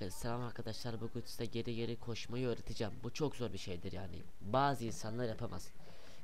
Herkese selam arkadaşlar. Bugün size geri geri koşmayı öğreteceğim. Bu çok zor bir şeydir yani. Bazı insanlar yapamaz.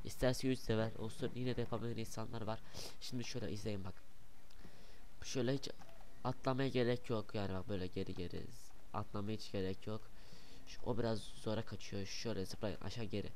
İsterse 100 sever olsun yine de yapamayan insanlar var. Şimdi şöyle izleyin bak. Şöyle hiç atlamaya gerek yok yani bak böyle geri geri atlamaya hiç gerek yok. Şu, o biraz zora kaçıyor. Şöyle zıplayın aşağı geri.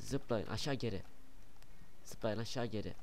Zıplayın aşağı geri. Zıplayın aşağı geri.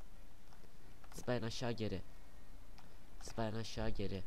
Zıplayın aşağı geri. Zıplayın aşağı geri.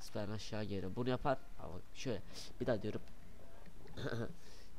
Zıplayın aşağı geri. Bunu yapar. Ama şöyle bir daha diyorum.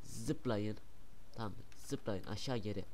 zıplayın. Tamam. Zıplayın aşağı geri.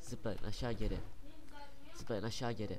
Zıplayın aşağı geri. Zıplayın aşağı geri.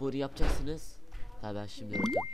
Bunu yapacaksınız. Tabii ben şimdi yapacağım.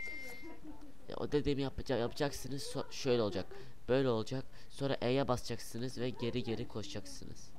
Ya, o dediğimi yapacak yapacaksınız. So- şöyle olacak. Böyle olacak. Sonra E'ye basacaksınız ve geri geri koşacaksınız.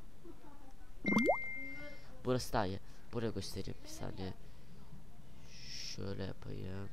Burası daha iyi. Buraya göstereyim bir saniye. Şöyle yapayım.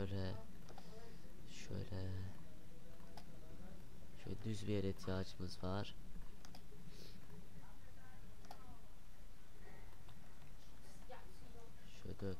Şöyle şöyle şöyle düz bir yere ihtiyacımız var. Şöyle dört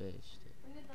beş Anne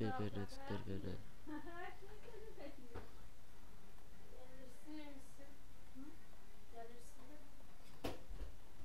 Gelirsin misin? Gelirsin.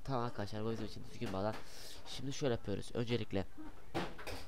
Tamam arkadaşlar bu bizim için düzgün bağlan. Şimdi şöyle yapıyoruz. Öncelikle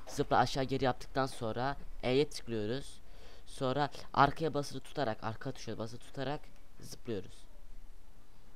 zıpla aşağı geri yaptıktan sonra E'ye tıklıyoruz. Sonra arkaya basılı tutarak arka tuşa basılı tutarak zıplıyoruz.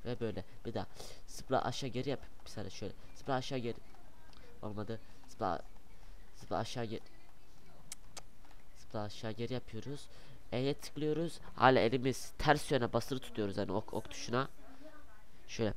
Ve böyle bir daha zıpla aşağı geri yap. Bir saniye şöyle. Zıpla aşağı geri. Olmadı. Zıpla zıpla aşağı geri. Zıpla aşağı geri yapıyoruz. E'ye tıklıyoruz. Hala elimiz ters yöne basılı tutuyoruz yani ok, ok tuşuna. Şöyle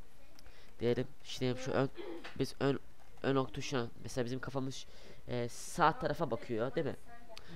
diyelim işte şu ön biz ön ön ok tuşuna mesela bizim kafamız e, sağ tarafa bakıyor değil mi?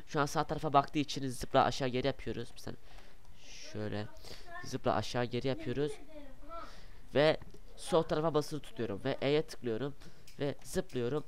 Şu an sağ tarafa baktığı için zıpla aşağı geri yapıyoruz. Mesela şöyle zıpla aşağı geri yapıyoruz ve sol tarafa basılı tutuyorum ve E'ye tıklıyorum ve zıplıyorum.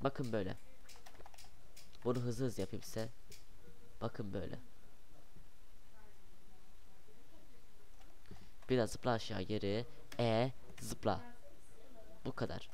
Bakın böyle. Bunu hızlı hızlı yapayım size. Bakın böyle. Biraz zıpla aşağı geri. E zıpla. Bu kadar.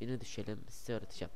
Yine düşelim size öğreteceğim.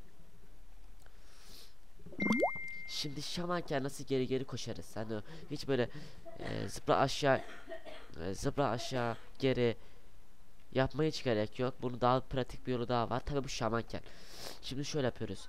Şimdi şamanken nasıl geri geri koşarız? Hani hiç böyle e, zıpla aşağı e, zıpla aşağı geri yapmaya hiç gerek yok. Bunun daha pratik bir yolu daha var. Tabi bu şamanken. Şimdi şöyle yapıyoruz.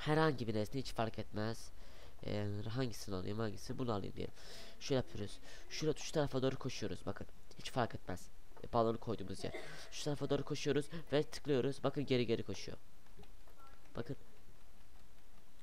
Herhangi bir nesne hiç fark etmez. E, hangisini alayım hangisi bunu alayım diyelim. Şöyle yapıyoruz. Şurada şu tarafa doğru koşuyoruz. Bakın hiç fark etmez. E, balonu koyduğumuz yer. Şu tarafa doğru koşuyoruz ve tıklıyoruz. Bakın geri geri koşuyor. Bakın.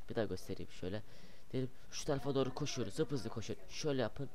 Bir daha göstereyim şöyle. Diyelim şu tarafa doğru koşuyoruz. Zıp hızlı koşuyor. Şöyle yapın.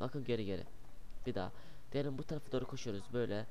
Bakın geri geri. Bir daha. Diyelim bu tarafa doğru koşuyoruz böyle.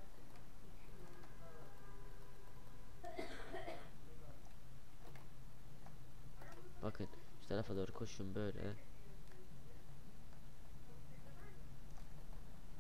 Bakın tarafa doğru koşun böyle.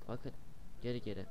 Bakın geri geri.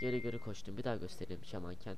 Geri geri koştum. Bir daha göstereyim şamanken.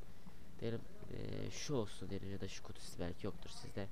Derim eee, şu olsun derim ya da şu kutusu belki yoktur sizde.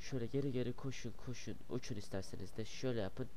Şöyle geri geri koşun koşun uçun isterseniz de şöyle yapın.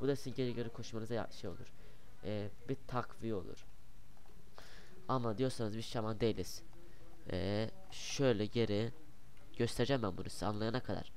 Bu da sizin geri geri koşmanıza şey olur. Eee, bir takviye olur. Ama diyorsanız biz şaman değiliz. Eee, şöyle geri göstereceğim ben bunu size anlayana kadar.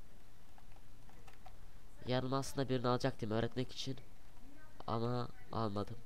Yanıma aslında birini alacaktım öğretmek için. Ama almadım.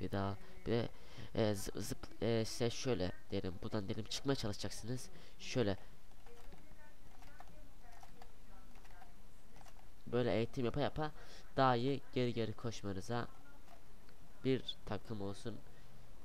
Bir daha bir de e, zı- zıp e, size şöyle derim buradan derim çıkmaya çalışacaksınız. Şöyle böyle eğitim yapa yapa daha iyi geri geri koşmanıza bir takım olsun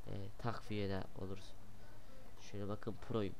e, takviyede oluruz. Şöyle bakın proyum.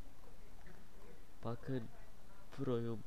Bakın proyum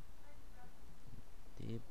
diyeyim.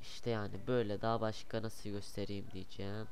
İşte yani böyle daha başka nasıl göstereyim diyeceğim.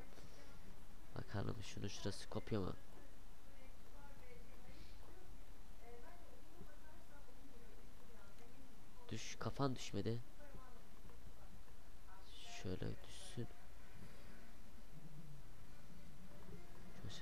Bakalım şunun şurası kopya mu? Düş kafan düşmedi. Şöyle düşsün.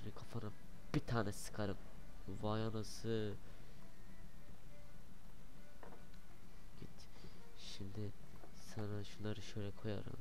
Şöyle kafana bir tane sıkarım. Vay anası. Git. Şimdi sana şunları şöyle koyarım.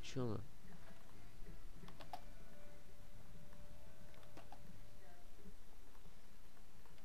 Uçuyor mu?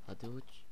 Hadi uç.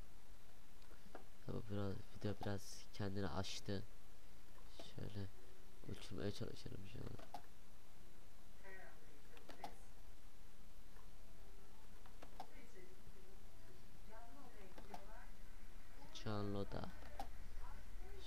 Ama biraz video biraz kendini açtı. Şöyle uçurmaya çalışırım şu an. Canlo'da.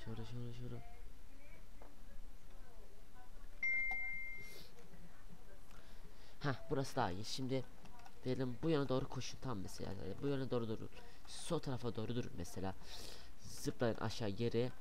Şöyle şöyle şöyle. Heh burası daha iyi. Şimdi diyelim bu yana doğru koşun tam mesela. Yani bu yana doğru durun. Sol tarafa doğru durun mesela. Zıplayın aşağı geri.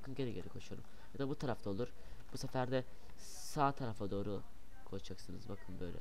Bakın geri geri koşuyorum. Ya da bu tarafta olur. Bu sefer de sağ tarafa doğru koşacaksınız. Bakın böyle.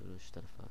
Durun şu tarafa.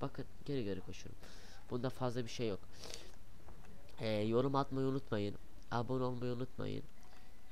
Bakın geri geri koşuyorum. Bunda fazla bir şey yok. Ee, yorum atmayı unutmayın. Abone olmayı unutmayın.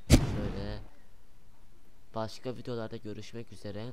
Şöyle. Başka videolarda görüşmek üzere.